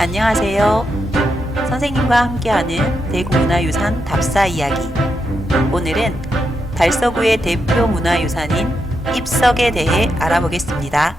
안녕하세요. 선생님과 함께하는 대구문화유산 답사 이야기. 오늘은 달서구의 대표 문화유산인 입석에 대해 알아보겠습니다.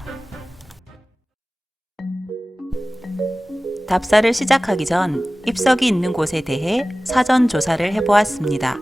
답사를 시작하기 전 입석이 있는 곳에 대해 사전 조사를 해보았습니다.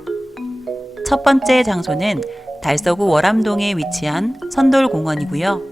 첫 번째 장소는 달서구 월암동에 위치한 선돌공원이고요.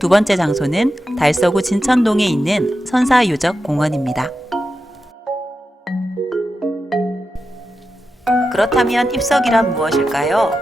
두 번째 장소는 달서구 진천동에 있는 선사유적 공원입니다. 그렇다면 입석이란 무엇일까요?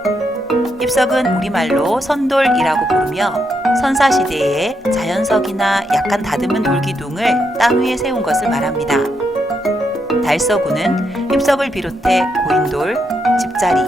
입석은 우리말로 선돌이라고 부르며 선사시대에 자연석이나 약간 다듬은 돌기둥을 땅 위에 세운 것을 말합니다. 달서구는 입석을 비롯해 고인돌, 집자리,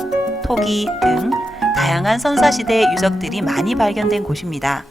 토기 등 다양한 선사시대 유적들이 많이 발견된 곳입니다.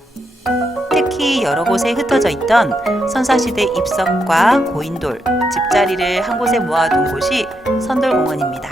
특히 여러 곳에 흩어져 있던 선사시대 입석과 고인돌, 집자리를 한 곳에 모아둔 곳이 선돌공원입니다.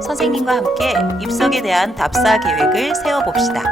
선생님과 함께 입석에 대한 답사 계획을 세워봅시다.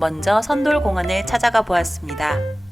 먼저 선돌공원을 찾아가 보았습니다.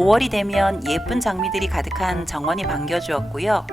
5월이 되면 예쁜 장미들이 가득한 정원이 반겨주었고요.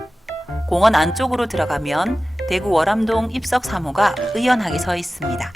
공원 안쪽으로 들어가면 대구 월암동 입석 3호가 의연하게 서 있습니다.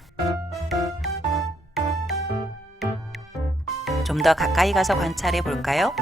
좀 더 가까이 가서 관찰해 볼까요?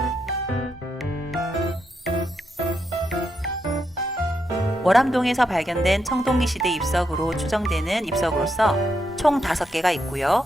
월암동에서 발견된 청동기 시대 입석으로 추정되는 입석으로서 총 5개가 있고요.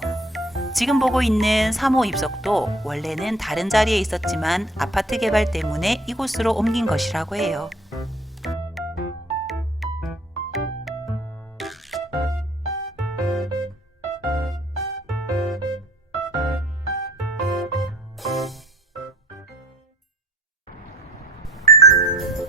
지금 보고 있는 3호 입석도 원래는 다른 자리에 있었지만 아파트 개발 때문에 이곳으로 옮긴 것이라고 해요.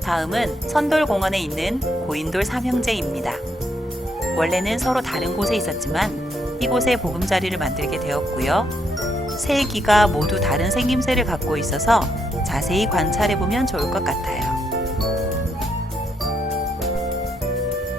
다음은 선돌공원에 있는 고인돌 삼형제입니다. 원래는 서로 다른 곳에 있었지만 이곳에 보금자리를 만들게 되었고요. 세 기가 모두 다른 생김새를 갖고 있어서 자세히 관찰해 보면 좋을 것 같아요.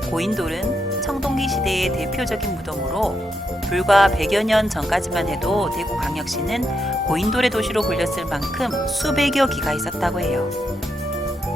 고인돌은 청동기 시대의 대표적인 무덤으로 불과 100여 년 전까지만 해도 대구 광역시는 고인돌의 도시로 불렸을 만큼 수백여 기가 있었다고 해요.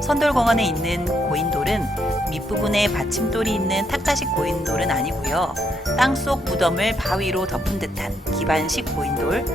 선돌공원에 있는 고인돌은 밑부분에 받침돌이 있는 탁자식 고인돌은 아니고요. 땅속 무덤을 바위로 덮은 듯한 기반식 고인돌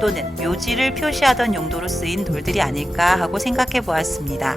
또는 묘지를 표시하던 용도로 쓰인 돌들이 아닐까 하고 생각해 보았습니다.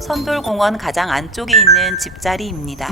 선돌공원 가장 안쪽에 있는 집자리입니다.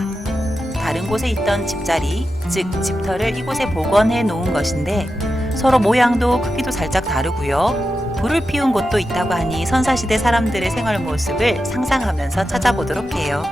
다른 곳에 있던 집자리, 즉 집터를 이곳에 복원해 놓은 것인데 서로 모양도 크기도 살짝 다르고요. 불을 피운 곳도 있다고 하니 선사시대 사람들의 생활 모습을 상상하면서 찾아보도록 해요.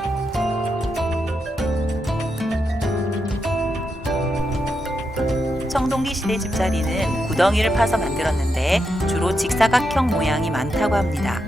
청동기 시대 집자리는 구덩이를 파서 만들었는데 주로 직사각형 모양이 많다고 합니다.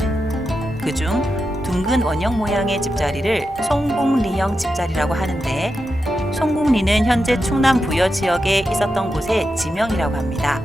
그중 둥근 원형 모양의 집자리를 송궁리형 집자리라고 하는데 송궁리는 현재 충남 부여 지역에 있었던 곳의 지명이라고 합니다.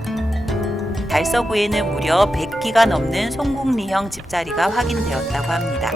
달서구에는 무려 100기가 넘는 송궁리형 집자리가 확인되었다고 합니다.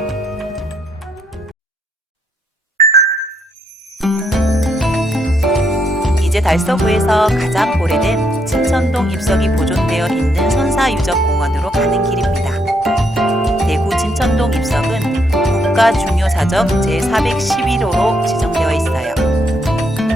이제 달서구에서 가장 오래된 진천동 입석이 보존되어 있는 선사유적공원으로 가는 길입니다. 대구 진천동 입석은 국가중요사적 제411호로 지정되어 있어요.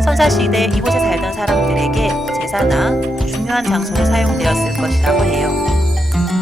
선사시대 이곳에 살던 사람들에게 제사나 중요한 장소로 사용되었을 것이라고 해요.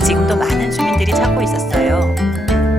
지금도 많은 주민들이 찾고 있었어요.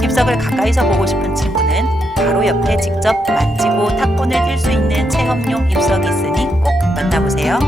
입석을 가까이서 보고 싶은 친구는 바로 옆에 직접 만지고 탁본을 뛸 수 있는 체험용 입석이 있으니 꼭 만나보세요.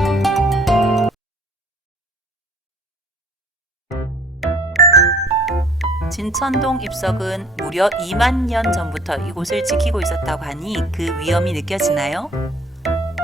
진천동 입석은 무려 2만 년 전부터 이곳을 지키고 있었다고 하니 그 위험이 느껴지나요?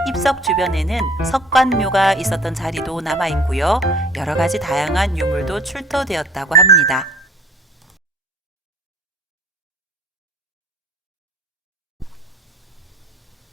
입석 주변에는 석관묘가 있었던 자리도 남아 있고요. 여러 가지 다양한 유물도 출토되었다고 합니다.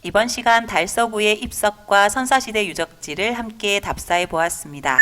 이번 시간 달서구의 입석과 선사시대 유적지를 함께 답사해 보았습니다.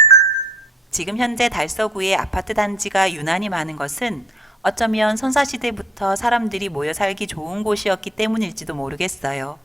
지금 현재 달서구의 아파트 단지가 유난히 많은 것은 어쩌면 선사시대부터 사람들이 모여 살기 좋은 곳이었기 때문일지도 모르겠어요.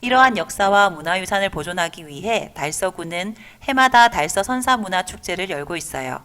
이러한 역사와 문화유산을 보존하기 위해 달서구는 해마다 달서 선사 문화 축제를 열고 있어요.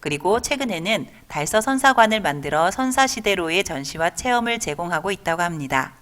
그리고 최근에는 달서 선사관을 만들어 선사시대로의 전시와 체험을 제공하고 있다고 합니다.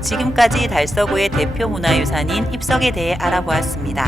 지금까지 달서구의 대표 문화유산인 입석에 대해 알아보았습니다.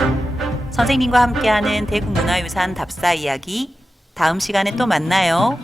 선생님과 함께하는 대구 문화유산 답사 이야기 다음 시간에 또 만나요.